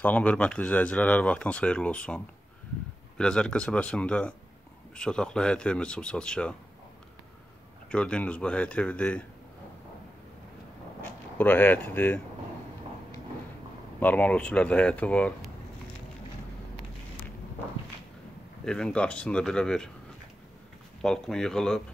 Salam hörmətli izləyicilər, hər vaxtınız xeyirli olsun. Biləcər qəsəbəsində 3 otaqlı həyət evimiz çıxıb satışa. Gördüyünüz bu həyət evidir. Bura həyətidir. Normal ölçülərdə həyəti var. Evin qarşısında belə bir balkon yığılıb.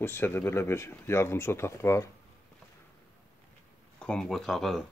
Bu hissədə belə bir yardımcı otaq var. Komb otağı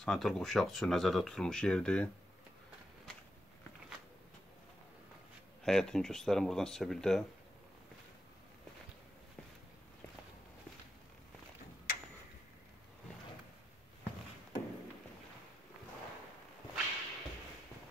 sanitar qovşaq üçün nəzərdə tutulmuş yerdir. Həyətini göstərim buradan sizə bir də.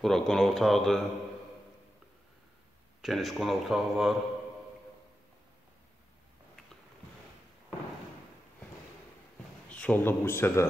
Bura qonaq otağıdır. Geniş qonaq otağı var. Solda bu hissədə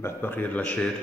mətbəx yerləşir.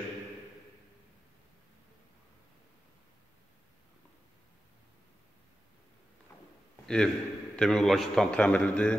Ev demək olar ki, tam təmirlidir.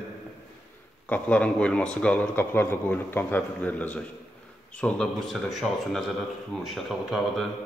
Qapıların qoyulması qalır, qapılar da qoyulub tam tədbir veriləcək. Solda bu hissədə uşaq üçün nəzərdə tutulmuş yataq otağıdır.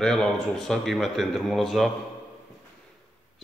Real alıcı olsa qiymətdə endirim olacaq.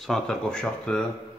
Sanitar qovşaqdır.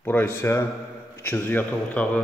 Bura isə ikinci yataq otağı,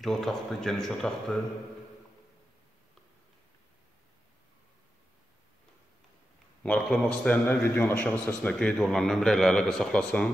iri otaqdır, geniş otaqdır. Maraqlamaq istəyənlər videonun aşağı hissəsində qeyd olunan nömrə ilə əlaqə saxlasın.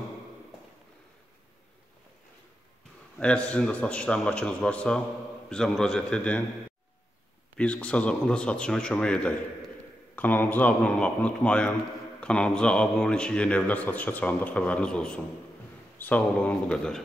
Əgər sizin də satışda əmlakınız varsa, bizə müraciət edin. Biz qısa zamanda satışına kömək edək. Kanalımıza abunə olmağı unutmayın. Kanalımıza abunə olun ki, yeni evlər satışa çıxanda xəbəriniz olsun. Sağ olun, bu qədər.